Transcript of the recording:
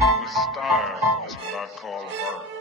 With style, is what I call her.